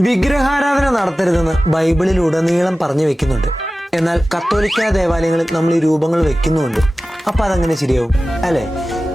വിഗ്രഹാരാധന നടത്തരുതെന്ന് ബൈബിളിൽ ഉടനീളം പറഞ്ഞു വെക്കുന്നുണ്ട്. എന്നാൽ കത്തോലിക്ക ദേവാലയങ്ങളിൽ നമ്മൾ ഈ രൂപങ്ങൾ വെക്കുന്നുണ്ട്. അപ്പൊ അതങ്ങനെ ശരിയാവും അല്ലെ?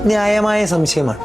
ന്യായമായ സംശയമാണ്.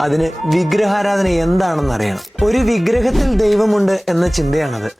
അതിന് വിഗ്രഹാരാധന എന്താണെന്ന് അറിയണം ഒരു വിഗ്രഹത്തിൽ ദൈവമുണ്ട് എന്ന ചിന്തയാണത്.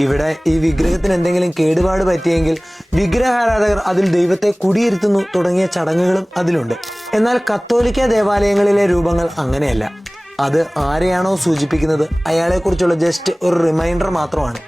ഇവിടെ ഈ വിഗ്രഹത്തിന് എന്തെങ്കിലും കേടുപാട് പറ്റിയെങ്കിൽ വിഗ്രഹാരാധകർ അതിൽ ദൈവത്തെ കുടിയിരുത്തുന്നു തുടങ്ങിയ ചടങ്ങുകളും അതിലുണ്ട്. എന്നാൽ കത്തോലിക്ക ദേവാലയങ്ങളിലെ രൂപങ്ങൾ അങ്ങനെയല്ല. അത് ആരെയാണോ സൂചിപ്പിക്കുന്നത്? അയാളെക്കുറിച്ചുള്ള ജസ്റ്റ് ഒരു റിമൈൻഡർ മാത്രമാണ്.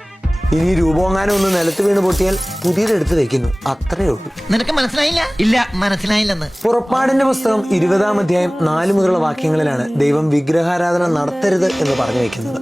ഇനി രൂപമെങ്ങാനും ഒന്ന് നിലത്ത് വീണ് പൊട്ടിയാൽ പുതിയതെടുത്ത് വെക്കുന്നു. അത്രയേ ഉള്ളൂ. നിനക്ക് മനസ്സിലായില്ല? ഇല്ല മനസ്സിലായില്ലെന്ന്. പുറപ്പാടിന്റെ പുസ്തകം ഇരുപതാം അധ്യായം നാല് മുതലുള്ള വാക്യങ്ങളിലാണ് ദൈവം വിഗ്രഹാരാധന നടത്തരുത് എന്ന് പറഞ്ഞു വെക്കുന്നത്.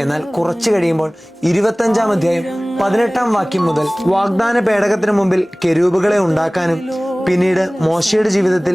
എന്നാൽ കുറച്ചു കഴിയുമ്പോൾ ഇരുപത്തഞ്ചാം അധ്യായം പതിനെട്ടാം വാക്യം മുതൽ വാഗ്ദാന പേടകത്തിന് മുമ്പിൽ കെരൂപുകളെ ഉണ്ടാക്കാനും പിന്നീട് മോശയുടെ ജീവിതത്തിൽ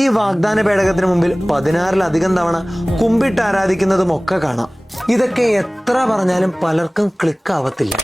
ഈ വാഗ്ദാന പേടകത്തിന് മുമ്പിൽ പതിനാറിലധികം തവണ കുമ്പിട്ട് ആരാധിക്കുന്നതും ഒക്കെ കാണാം. ഇതൊക്കെ എത്ര പറഞ്ഞാലും പലർക്കും ക്ലിക്ക് ആവത്തില്ല.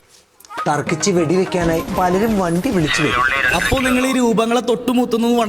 തർക്കിച്ച് വെടിവെക്കാനായി പലരും വണ്ടി വിളിച്ചു വരും. അപ്പോൾ നിങ്ങൾ ഈ രൂപങ്ങളെ തൊട്ടുമുത്തുന്നതും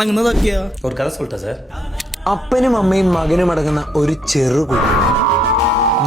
അപ്പനും അമ്മയും മകനും അടങ്ങുന്ന ഒരു ചെറുകുടുംബം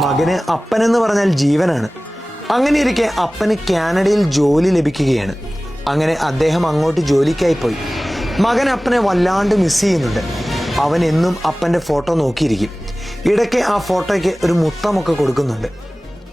മകന് അപ്പനെന്ന് പറഞ്ഞാൽ ജീവനാണ്. അങ്ങനെ ഇരിക്കെ അപ്പന് കാനഡയിൽ ജോലി ലഭിക്കുകയാണ്. അങ്ങനെ അദ്ദേഹം അങ്ങോട്ട് ജോലിക്കായി പോയി. മകൻ അപ്പനെ വല്ലാണ്ട് മിസ് ചെയ്യുന്നുണ്ട്. അവൻ എന്നും അപ്പന്റെ ഫോട്ടോ നോക്കിയിരിക്കും. ഇടയ്ക്ക് ആ ഫോട്ടോയ്ക്ക് ഒരു മുത്തമൊക്കെ കൊടുക്കുന്നുണ്ട്.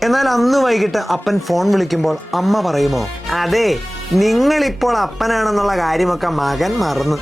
എന്നാൽ അന്ന് വൈകിട്ട് അപ്പൻ ഫോൺ വിളിക്കുമ്പോൾ അമ്മ പറയുമോ അതെ നിങ്ങൾ ഇപ്പോൾ അപ്പനാണെന്നുള്ള കാര്യമൊക്കെ മകൻ മറന്നു.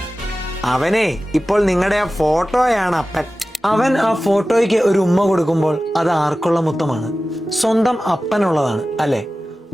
അവനെ ഇപ്പോൾ നിങ്ങളുടെ ആ ഫോട്ടോയാണ് അപ്പൻ. അവൻ ആ ഫോട്ടോയ്ക്ക് ഒരു ഉമ്മ കൊടുക്കുമ്പോൾ അത് ആർക്കുള്ള മുത്തമാണ്. സ്വന്തം അപ്പനുള്ളതാണ് അല്ലെ?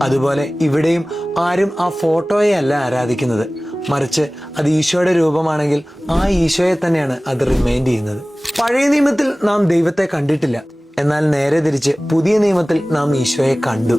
അതുപോലെ ഇവിടെയും ആരും ആ ഫോട്ടോയെ അല്ല ആരാധിക്കുന്നത്. മറിച്ച് അത് ഈശോയുടെ രൂപമാണെങ്കിൽ ആ ഈശോയെ തന്നെയാണ് അത് റിമൈൻഡ് ചെയ്യുന്നത്. പഴയ നിയമത്തിൽ നാം ദൈവത്തെ കണ്ടിട്ടില്ല. എന്നാൽ നേരെ തിരിച്ച് പുതിയ നിയമത്തിൽ നാം ഈശോയെ കണ്ടു.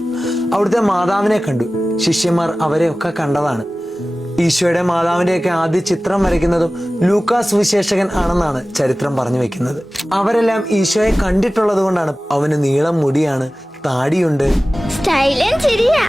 അവിടുത്തെ മാതാവിനെ കണ്ടു. ശിഷ്യന്മാർ അവരെയൊക്കെ കണ്ടതാണ്. ഈശോയുടെ മാതാവിന്റെയൊക്കെ ആദ്യ ചിത്രം വരയ്ക്കുന്നതും ലൂക്കാസ് വിശേഷകൻ ആണെന്നാണ് ചരിത്രം പറഞ്ഞു വെക്കുന്നത്. അവരെല്ലാം ഈശോയെ കണ്ടിട്ടുള്ളത് കൊണ്ടാണ് അവന് നീളം മുടിയാണ് താടിയുണ്ട്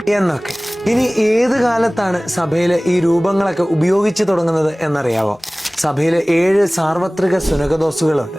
എന്നൊക്കെ. ഇനി ഏത് കാലത്താണ് സഭയിലെ ഈ രൂപങ്ങളൊക്കെ ഉപയോഗിച്ചു തുടങ്ങുന്നത് എന്നറിയാവോ? സഭയിലെ ഏഴ് സാർവത്രിക സുനകദോസുകളുണ്ട്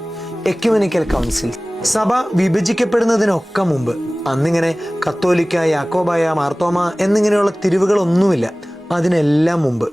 എക്യുമെനിക്കൽ കൗൺസിൽ. സഭ വിഭജിക്കപ്പെടുന്നതിനൊക്കെ മുമ്പ്. അന്നിങ്ങനെ കത്തോലിക്ക യാക്കോബായ മാർത്തോമ എന്നിങ്ങനെയുള്ള തിരിവുകളൊന്നുമില്ല. അതിനെല്ലാം മുമ്പ്.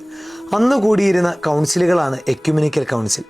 അന്ന് കൂടിയിരുന്ന കൗൺസിലുകളാണ് എക്യുമിനിക്കൽ കൗൺസിൽ.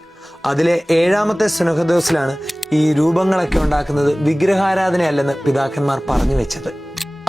അതിലെ ഏഴാമത്തെ സുനഹദോസിലാണ് ഈ രൂപങ്ങളൊക്കെ ഉണ്ടാക്കുന്നത് വിഗ്രഹാരാധനയല്ലെന്ന് പിതാക്കന്മാർ പറഞ്ഞു വെച്ചത്.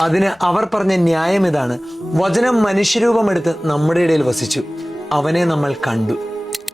അതിന് അവർ പറഞ്ഞ ന്യായം ഇതാണ്. വചനം മനുഷ്യരൂപമെടുത്ത് നമ്മുടെ ഇടയിൽ വസിച്ചു. അവനെ നമ്മൾ കണ്ടു.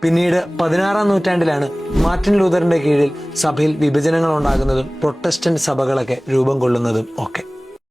പിന്നീട് പതിനാറാം നൂറ്റാണ്ടിലാണ് മാർട്ടിൻ ലൂതറിന്റെ കീഴിൽ സഭയിൽ വിഭജനങ്ങൾ ഉണ്ടാകുന്നതും പ്രൊട്ടസ്റ്റന്റ് സഭകളൊക്കെ രൂപം കൊള്ളുന്നതും ഒക്കെ.